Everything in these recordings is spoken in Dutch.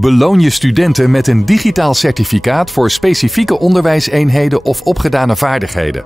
Beloon je studenten met een digitaal certificaat voor specifieke onderwijseenheden of opgedane vaardigheden.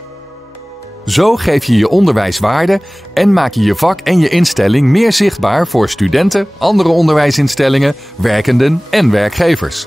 Zo geef je je onderwijs waarde en maak je je vak en je instelling meer zichtbaar voor studenten, andere onderwijsinstellingen, werkenden en werkgevers.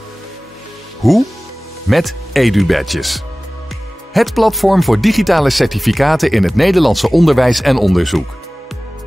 Hoe? Met EduBadges. Het platform voor digitale certificaten in het Nederlandse onderwijs en onderzoek.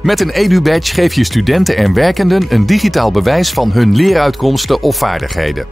Met een EduBadge geef je studenten en werkenden een digitaal bewijs van hun leeruitkomsten of vaardigheden.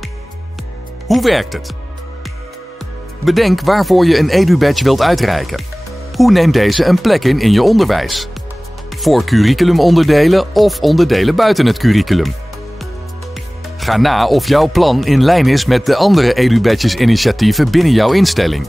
Hoe werkt het? Bedenk waarvoor je een EduBadge wilt uitreiken. Hoe neemt deze een plek in in je onderwijs? Voor curriculumonderdelen of onderdelen buiten het curriculum? Ga na of jouw plan in lijn is met de andere EduBadges-initiatieven binnen jouw instelling.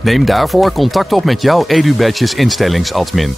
Neem daarvoor contact op met jouw EduBadges instellingsadmin.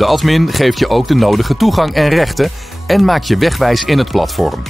De admin geeft je ook de nodige toegang en rechten en maakt je wegwijs in het platform.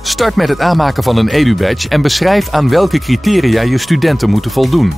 Start met het aanmaken van een EduBadge en beschrijf aan welke criteria je studenten moeten voldoen.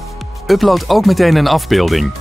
Upload ook meteen een afbeelding.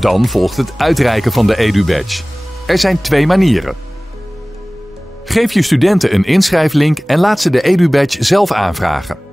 Dan volgt het uitreiken van de EduBadge. Er zijn twee manieren. Geef je studenten een inschrijflink en laat ze de EduBadge zelf aanvragen.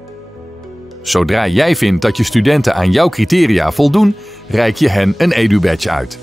Zodra jij vindt dat je studenten aan jouw criteria voldoen, reik je hen een EduBadge uit.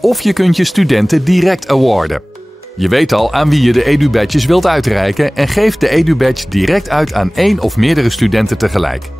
Of je kunt je studenten direct awarden. Je weet al aan wie je de EduBadges wilt uitreiken en geeft de EduBadge direct uit aan één of meerdere studenten tegelijk.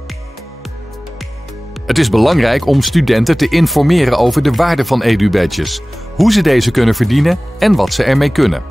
Het is belangrijk om studenten te informeren over de waarde van EduBadges, hoe ze deze kunnen verdienen en wat ze ermee kunnen.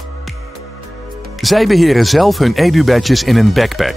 Zij beheren zelf hun EduBadges in een backpack.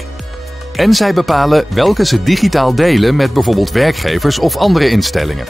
En zij bepalen welke ze digitaal delen met bijvoorbeeld werkgevers of andere instellingen.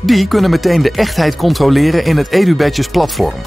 Die kunnen meteen de echtheid controleren in het EduBadges platform.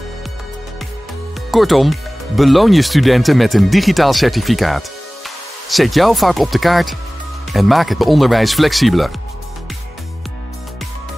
Kortom, beloon je studenten met een digitaal certificaat. Zet jouw vak op de kaart en maak het onderwijs flexibeler.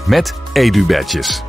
Met EduBadges.